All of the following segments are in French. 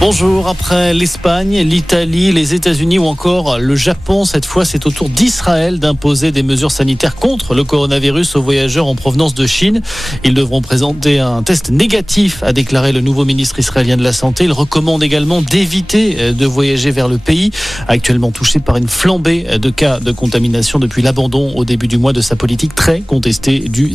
Bonjour, après l'Espagne, l'Italie, les États-Unis ou encore le Japon, cette fois c'est au tour d'Israël d'imposer des mesures sanitaires contre le coronavirus aux voyageurs en provenance de Chine. Ils devront présenter un test négatif, a déclaré le nouveau ministre israélien de la Santé. Il recommande également d'éviter euh, de voyager vers le pays, actuellement touché par une flambée de cas de contamination depuis l'abandon au début du mois de sa politique très contestée du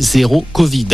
zéro Covid.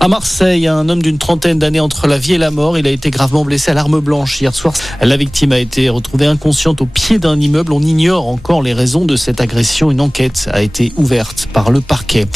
À Marseille, un homme d'une trentaine d'années entre la vie et la mort, il a été gravement blessé à l'arme blanche hier soir. La victime a été retrouvée inconsciente au pied d'un immeuble. On ignore encore les raisons de cette agression. Une enquête a été ouverte par le parquet.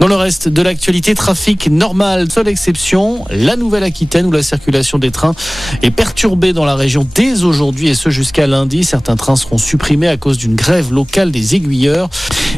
Dans le reste de l'actualité, trafic normal. Seule exception, la Nouvelle-Aquitaine où la circulation des trains est perturbée dans la région dès aujourd'hui et ce jusqu'à lundi. Certains trains seront supprimés à cause d'une grève locale des aiguilleurs.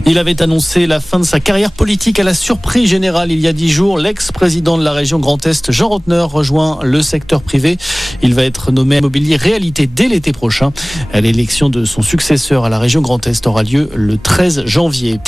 Il avait annoncé la fin de sa carrière politique à la surprise générale il y a dix jours. L'ex-président de la région Grand Est, Jean Rotner, rejoint le secteur privé. Il va être nommé immobilier réalité dès l'été prochain. L'élection de son successeur à la région Grand Est aura lieu le 13 janvier.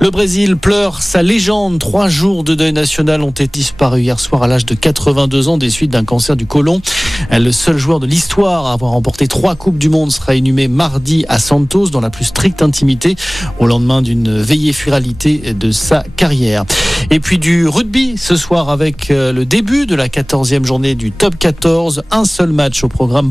Le Brésil pleure sa légende. Trois jours de deuil national ont été disparus hier soir à l'âge de 82 ans des suites d'un cancer du côlon. Le seul joueur de l'histoire à avoir remporté trois Coupes du Monde sera inhumé mardi à Santos dans la plus stricte intimité au lendemain d'une veillée furalité de sa carrière. Et puis du rugby ce soir avec euh, le début de la 14e journée du top 14. Un seul match au programme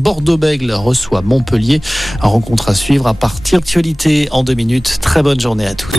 Bordeaux-Bègle reçoit Montpellier. Rencontre à suivre à partir d'actualité en deux minutes. Très bonne journée à tous.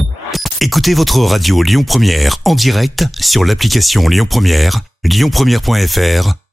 Écoutez votre radio Lyon Première en direct sur l'application Lyon Première, lyonpremière.fr